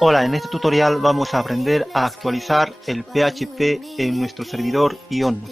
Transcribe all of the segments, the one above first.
Hola, en este tutorial vamos a aprender a actualizar el PHP en nuestro servidor Ionos.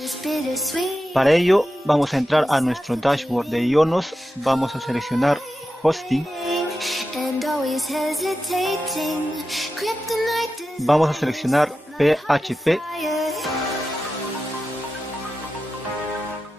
Para ello vamos a entrar a nuestro dashboard de Ionos, vamos a seleccionar Hosting, vamos a seleccionar PHP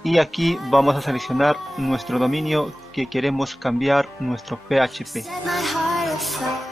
y aquí vamos a seleccionar nuestro dominio que queremos cambiar nuestro PHP.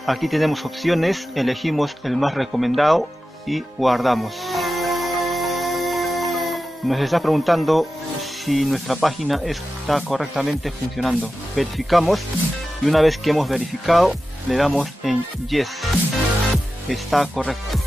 Aquí tenemos opciones, elegimos el más recomendado y guardamos. Nos está preguntando si nuestra página está correctamente funcionando. Verificamos y una vez que hemos verificado le damos en Yes. Está correcto.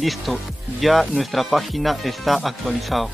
Listo, ya nuestra página está actualizada.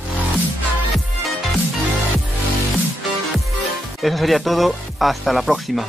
Eso sería todo, hasta la próxima.